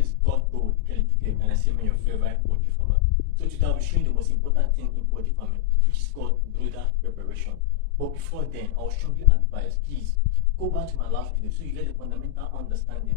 is Godbold Kelly and I say my your favorite poultry farmer. So today I'll be showing the most important thing in poultry farming, which is called brooder preparation. But before then, I will strongly advise, please go back to my last video so you get the fundamental understanding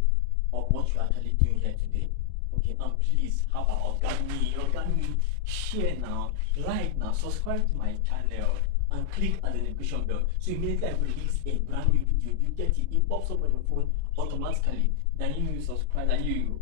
of what you're actually doing here today. Okay, and please have an organic, organic, share now, like now, subscribe to my channel and click on the notification bell. So immediately I release a brand new video, you get it, it pops up on your phone automatically. Then you subscribe, and you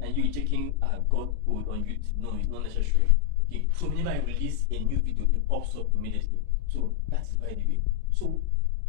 and you checking uh, God code on YouTube. No, it's not necessary. Okay, so whenever I release a new video, it pops up immediately. So that's by the way. So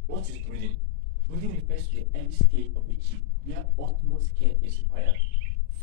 what is breeding? Breeding refers to the early stage of a chick where utmost care is required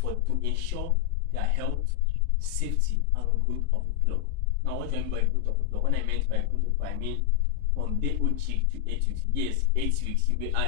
for to ensure their health, safety, and growth of the flock. Now, what do I mean by growth of the flock? When I meant by growth of I mean from day old chick to eight weeks. Yes, eight weeks.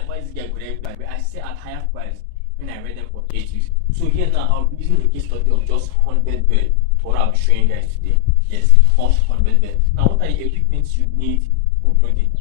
Why is this guy good? I say at higher price when I read them for eight weeks. So here now I'll be using a case study of just 100 bed for what I'll be showing you guys today. Yes, 100 bed. Now, what are the equipments you need for breeding?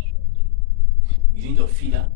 You need your feeder,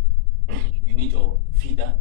you need your feeder,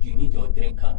you need your drinker,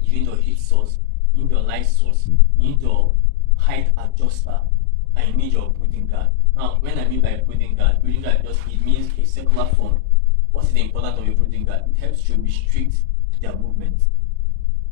you need your heat source, you need your light source, you need your height adjuster, and you need your breeding guard. Now, when I mean by breeding guard, breeding guard just it means a circular form. What is the importance of your breeding guard? It helps to restrict their movement.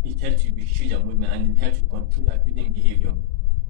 It helps to restrict their movement and it helps to control their feeding behavior.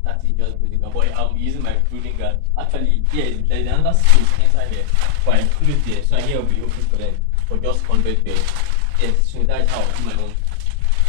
That is just guard. But I'll be using my breeding guard. Actually, yes, there's another space inside here. But I it there, so here will be open for them for just 100 beds. Yes, so that's how I do my own.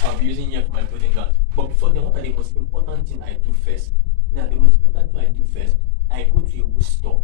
I'll be using here for my breeding guard. But before then, what are the most important thing I do first? Now, the most important thing I do first, I go to a wood store.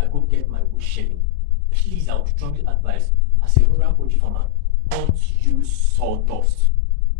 I go get my wood shaving. Please, I would strongly advise, as a rural poultry farmer, don't use sawdust.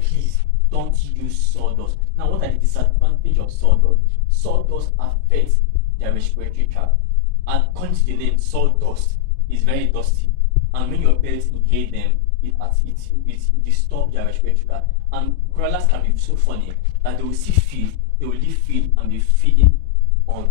Please, don't use sawdust. Now, what are the disadvantages of sawdust? Sawdust affects their respiratory tract. And according to the name, sawdust is very dusty. And when your birds inhale them, it, it, it, it disturbs their respiratory tract. And broilers can be so funny that they will see feed, they will leave feed and be feeding on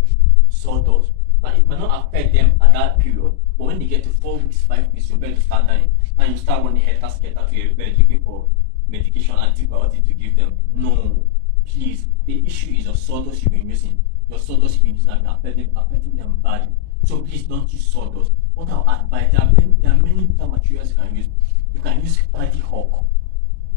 sawdust. Now, it might not affect them at that period, but when they get to four weeks, five weeks, your bird will start dying. And you start running head scatter to your bird looking for medication, antibiotic to give them. No, please. The issue is your sawdust you've been using. Your sawdust you've been using has been affecting, affecting them badly. So please don't use sawdust. What I'll advise, there are many, there are many materials you can use. You can use paddy hawk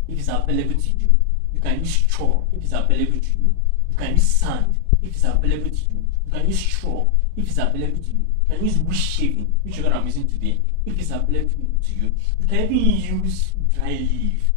if it's available to you. You can use straw if it's available to you. You can use sand if it's available to you. You can use straw if it's available to you. You can use wood shaving, which I'm using today, if it's available to you. You can even use dry leaf.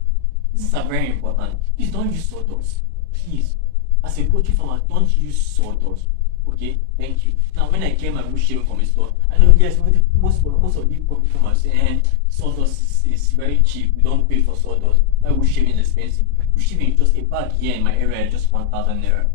Are very important. Please don't use sawdust. Please. As a poultry farmer, don't use sawdust. Okay, thank you. Now, when I get my wood shaving from a store, I know yes, most most of the poultry farmers say eh, sawdust is, is very cheap. We don't pay for sawdust. My wood shaving is expensive. Wood shaving is just a bag here in my area, just one thousand naira.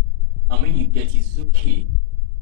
And when you get it, it's okay.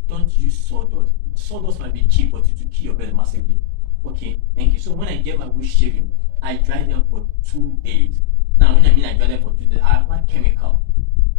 Don't use sawdust. Sawdust might be cheap, but it will kill your bird massively. Okay, thank you. So when I get my wood shaving, I dry them for two days. Now, when I mean I them for two days, I apply chemical.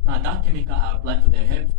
Now, that chemical I apply for them helps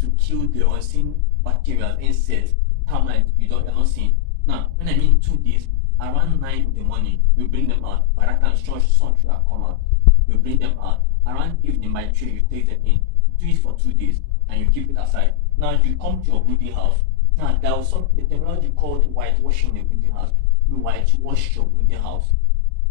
to kill the unseen bacteria, insects, termites you don't you're not seeing. Now, when I mean two days, around nine in the morning, we bring them out. By that time, sun should have come out. You bring them out. Around evening, by three, you take them in. Do it for two days, and you keep it aside. Now, you come to your breeding house. Now, there was some the terminology called whitewashing the breeding house. You whitewash your breeding house.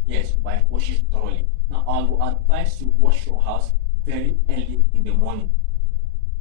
Yes, whitewash it thoroughly. Now, I will advise you wash your house very early in the morning.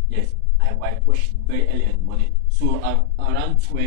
Yes, I wipe it very early in the morning. So uh, around 12,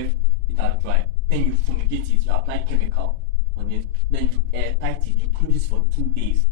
it will dry. Then you fumigate it, you apply chemical on it. Then you airtight it, you close it for two days.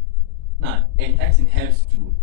Now, airtighting helps to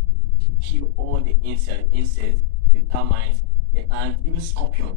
kill all the insects, insects, the termites, the ants, even scorpion.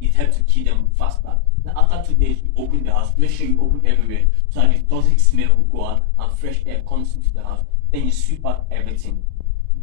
It helps to kill them faster. Now, after two days, you open the house. Make sure you open everywhere so that the toxic smell will go out and fresh air comes into the house. Then you sweep out everything.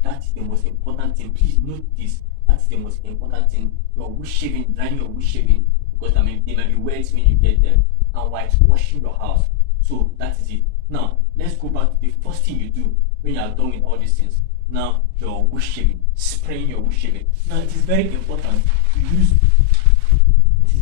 That is the most important thing. Please note this. That's the most important thing. Your wood shaving, drying your wood shaving, because I mean, they might be wet when you get there, and whitewashing your house. So that is it. Now, let's go back to the first thing you do when you are done with all these things. Now, your wood shaving, spraying your wood shaving. Now, it is very important to use,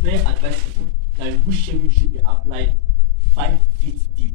very advisable that wood shaving should be applied 5 feet deep,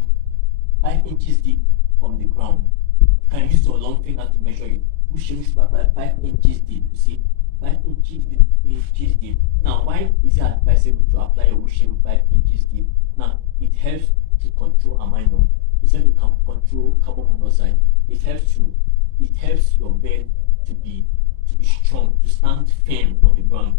5 inches deep from the ground. You can use your long finger to measure it. Bush shaving should apply five inches deep. You see, five inches deep, inches deep. Now, why is it advisable to apply your bush shaving five inches deep? Now, it helps to control ammonia. It helps to control carbon monoxide. It helps to it helps your bed to be to be strong, to stand firm on the ground.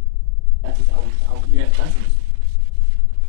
That is how, how yeah, that is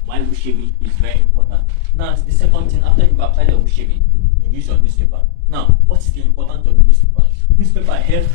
why wood shaving is very important. Now the second thing after you apply the shaving, you use your newspaper. Now, what is the importance of the newspaper? Newspaper helps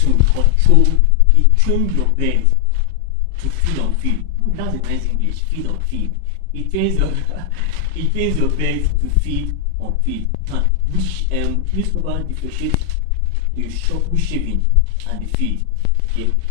to control it trains your bed to feed on feed. That's a nice English, feed on feed. It trains your it trains your bed to feed on feed. Now, which um newspaper differentiates the shop shaving and the feed.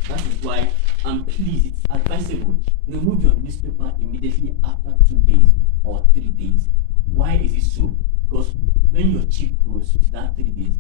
That is why and please it's advisable remove your newspaper immediately after two days or three days. Why is it so? Because when your cheek grows to that three days,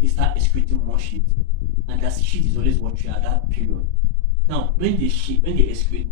it start excreting more shit, and that shit is always watching at that period. Now, when they shit, when they excrete,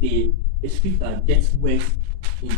the excrete that gets wet in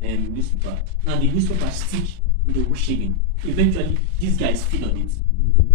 the um, newspaper. Now the newspaper stick in the shaving. Eventually, these guys feed on it.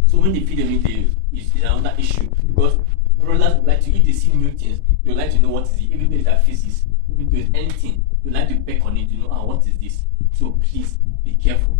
So when they feed them, it is another issue because brothers would like to, if they see new things, they would like to know what is it, even though it's a physics, even though it's anything, you like to peck on it to know, ah, what is this? So please be careful.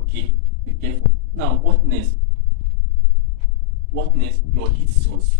Okay? Be careful. Now, what next? What next? Your heat source.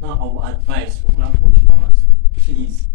Now, will advise overall coach farmers, please,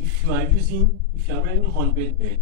if you are using, if you are running 100 bed,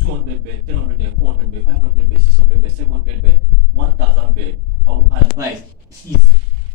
200 bed, 300 bed, 400 bed, 500 bed, 600 bed, 700 bed, 1000 bed, I will advise, please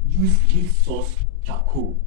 use heat source charcoal.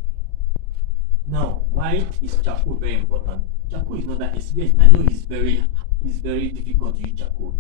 Now, why is charcoal very important? Charcoal is not that expensive. I know it's very it's very difficult to use charcoal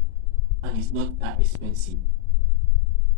and it's not that expensive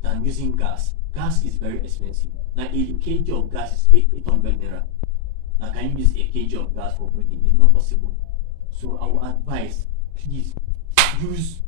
than using gas. Gas is very expensive. Now, a kg of gas is 8, 800 naira. Now, can you use a kg of gas for breathing? It's not possible. So, will advise, please use,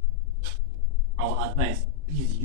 advise, please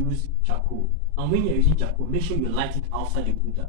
use charcoal. And when you're using charcoal, make sure you light it outside the brooder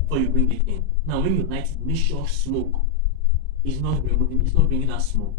before you bring it in. Now, when you light it, make sure smoke is not removing, it's not bringing out smoke.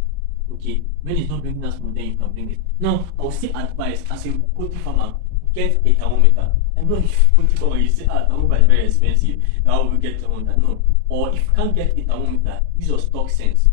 Okay, when it's not bringing out smoke, then you can bring it. Now, I will still advise as a poultry farmer, get a thermometer. I know if poultry farmer you say, ah, thermometer is very expensive. How will get thermometer? No. Or if you can't get a thermometer, use your stock sense.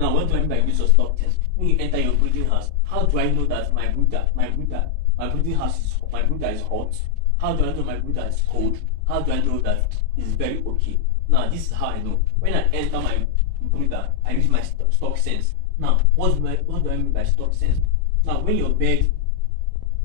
Now, what do I mean by use stock sense? When you enter your breeding house, how do I know that my brooder, my brooder, my breeding house is my brooder is hot? How do I know my brooder is cold? How do I know that it's very okay? Now, this is how I know. When I enter my brooder, I use my st stock sense. Now, what do, I, what do I mean by stock sense? Now, when your bed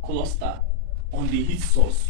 cluster on the heat source,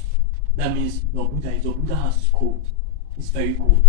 that means your brooder, your brooder house is cold. It's very cold.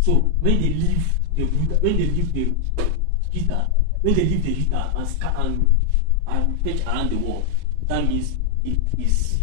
So when they leave the brooder, when they leave the heater, when they leave the heater and and and pitch around the wall, that means it is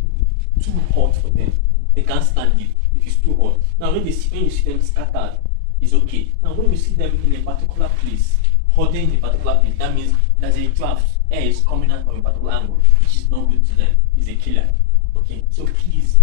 too hot for them. They can't stand it. It is too hot. Now when they see when you see them scattered, it's okay. Now when you see them in a particular place, holding in a particular place, that means there's a draft, air is coming out from a particular angle, which is not good to them. It's a killer. Okay, so please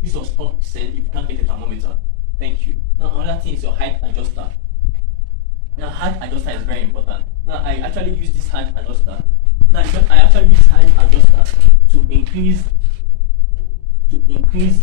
use your stock sense if you can't get a thermometer. Thank you. Now another thing is your height adjuster. Now height adjuster is very important. Now I actually use this height adjuster. Now I actually use height adjuster to increase to increase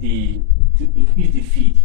the to increase the feed.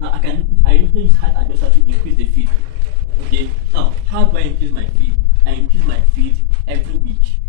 Now I can I usually use height adjuster to increase the feed. Okay. Now how do I increase my feed? I increase my feed every week.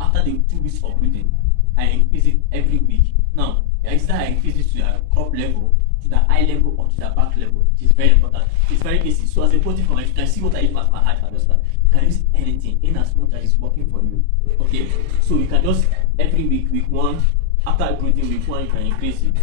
After the two weeks of breeding, I increase it every week. Now either I increase it to a crop level, to the eye level, or to the back level. It is very important. It's very easy. So as a poultry farmer, you can see what I use as my height adjuster. You can use anything in as much as it's working for you. Okay. So you can just every week, week one, after breeding week one, you can increase it.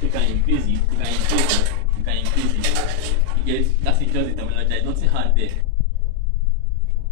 You can increase it. You can increase it. You can increase it. You get that's just the terminology. There's nothing hard there.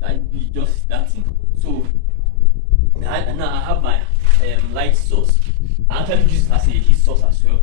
That is just that thing. So I, now I have my um, light source. I actually use it as a heat source as well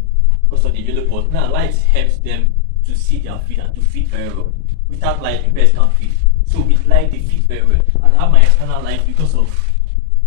because of the yellow bud. Now light helps them to see their feet and to feed very well. Without light, the birds can't feed. So with light, they feed very well. And I have my external light because of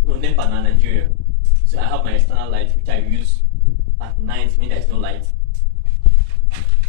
you know, NEPA in Nigeria. So I have my external light which I use at night when there's no light.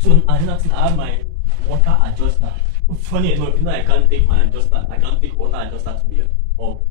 So another thing, I have my water adjuster. Funny enough, you know I can't take my adjuster. I can't take water adjuster to the up.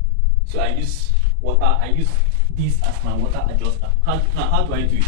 So I use water. I use this as my water adjuster. How, now, how do I do it?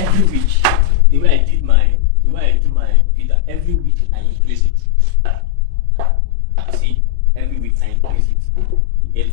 Every week, the way I did my, the way I do my feeder, every week I increase it. See, every week I increase it. You get?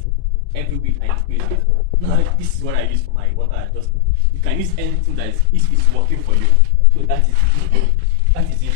Every week I increase it. Now, this is what I use for my water adjuster. You can use anything that is, it's working for you. So that is it. That is it.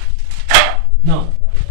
Now,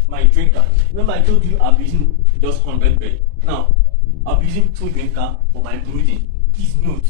my drinker. Remember I told you I'm using just 100 bed. Now, be using two drinkers for my brooding. Please note,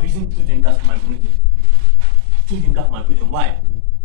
be using two drinkers for my brooding. Two my brooding. Why?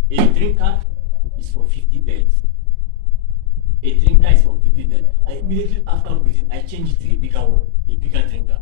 A drinker is for 50 beds. A drinker is for 50 beds. I immediately after brooding, I change it to a bigger one, a bigger drinker.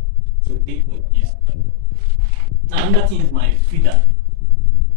So take note, please. Another thing is my feeder.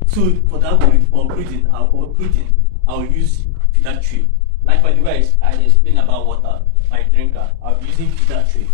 So for that for brooding, uh, for brooding, I'll use feeder tray. Like by the way I explained about water, my drinker, I'll be using feeder tray.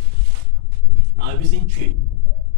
I'm using tray.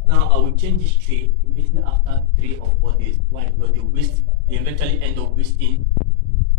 Now uh, I will change this tray immediately after three or four days. Why? Because they waste, they eventually end up wasting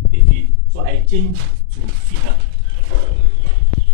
the feed. So I change to feeder.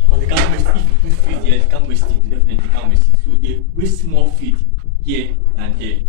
Because they can't waste if you put feed here, they can't waste it, definitely they can't waste it. So they waste more feed here than here.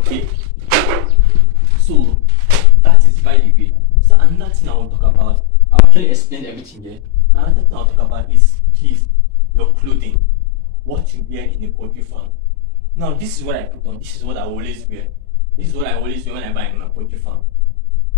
Okay? So that is by the way. So another thing I to talk about, I've actually explained everything here. Another thing I'll talk about is please your clothing what you wear in a poultry farm. Now, this is what I put on. This is what I always wear. This is what I always wear when I buy in my poultry farm.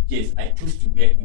Yes, I choose to wear it.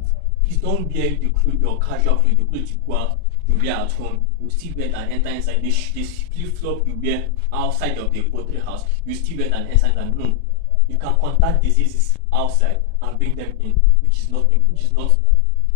Please don't wear the clothes, your casual clothes, the clothes you go out, you wear at home. You still wear and enter inside. This, this flip flop you wear outside of the poultry house, you still wear and inside. And no, you can contact diseases outside and bring them in, which is not, which is not,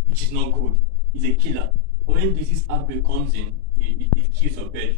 which is not good. It's a killer. When disease outbreak comes in, it, it, it kills your bird.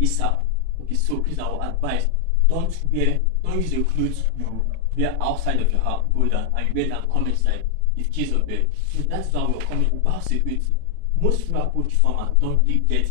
It's Okay, so please, I will advise don't wear, don't use the clothes you wear outside of your house, brother, and wear them come inside. It kills your bird. So that's why we're coming to security. Most poultry farmers don't really get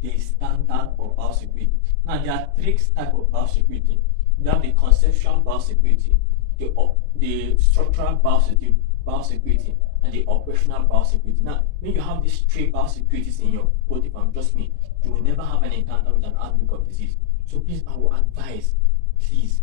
the standard of biosecurity. Now, there are three types of biosecurity. You have the conceptual biosecurity, the, the structural biosecurity, biosecurity, and the operational biosecurity. Now, when you have these three biosecurities in your poultry farm, trust me, you will never have an encounter with an outbreak of disease. So please, I will advise, please,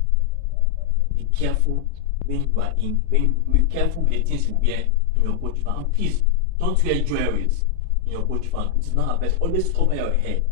be careful when you are in, when be careful with the things you wear in your poultry farm. And please, don't wear jewelries in your poultry farm. It is not advised. Always cover your head.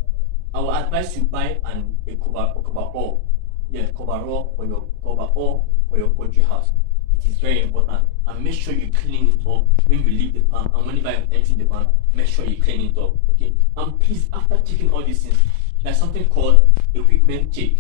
I will advise you buy an a cover cover all. Yeah, cover all for your cover all for your poultry house. It is very important. And make sure you clean it up when you leave the farm and whenever you enter the farm, make sure you clean it up. Okay. And please, after checking all these things, there's something called equipment check.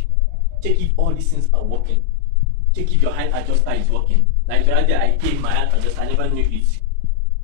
Check if all these things are working. Check if your height adjuster is working. Like the other day I came my height adjuster, I never knew it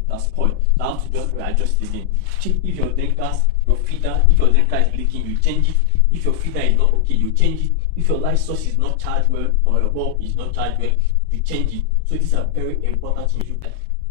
that's spoiled. Have to just readjust again. Check if your drinkers, your feeder, if your drinker is leaking, you change it. If your feeder is not okay, you change it. If your light source is not charged well or your bulb is not charged well, you change it. So these are very important things. You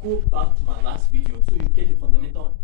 go back to my last video so you get the fundamental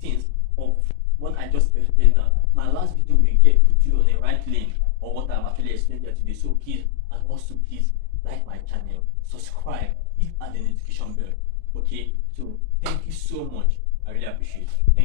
things of what I just explained now. My last video will get put you on the right lane or what I've actually explained here today. So please and also please like my channel, subscribe, hit the notification bell. Okay, so thank you so much. I really appreciate it.